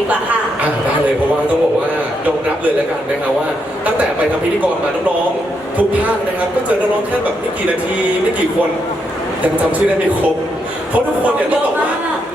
ีกว่าค่ะ อะได้เลยเพราะว่าต้องบอกว่ายอมรับเลยแล้วกันนะครับว่า ตั้งแต่ไปทำพิธีกรมาน้องๆทุกภาคนะครับ ก็เจอน้องๆแค่แบบไม่กี่นาทีไม่กี่คนยังจำชื่อได้ไม่ครบเพราะทุกคนเนี่ยต้องบอกว่า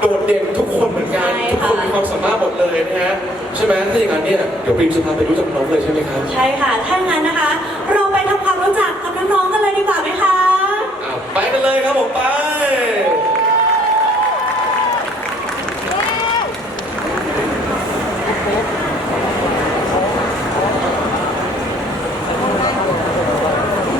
โดดเด่นทุกคนเหมือนกันทุกคนมีความสามารถหมดเลยนะฮะใช่ไหมถ้าอย่างนั้นเนี่ยเดี๋ยวปรีมจะพาไปรู้จักน้องเลยใช่ไหมครับใช่ค่ะ ถ้างั้นนะคะ เราไปทำความรู้จักกับน้องๆกันเลยดีกว่าไหมคะไปกันเลยครับผมไป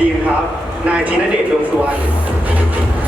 ดีครับ นายชินเดชดวงสุวรรณ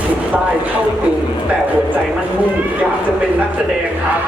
ถึงใต้เข้าตึงแต่หัวใจมันมุ่งอยากจะเป็นนักแสดงครับ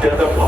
Yeah. the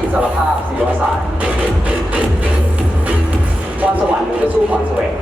ที่สารภาพศิลปศาสตร์ความสวรรค์หรือจะสู้ความแสวง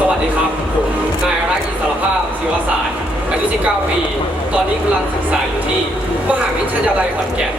สวัสดีครับ ผมนายรักอิสรภาพศิวศาสตร์อายุ19 ปี ตอนนี้กำลังศึกษาอยู่ที่ มหาวิทยาลัยขอนแก่น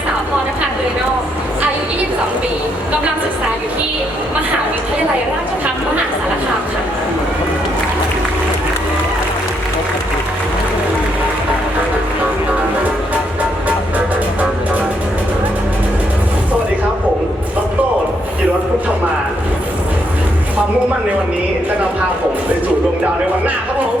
ครับผม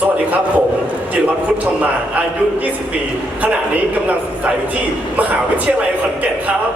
สวัสดีครับผมจิรวัตรพุทธรรมาอายุ 20 ปี ขณะนี้กำลังศึกษาอยู่ที่มหาวิทยาลัยขอนแก่นครับ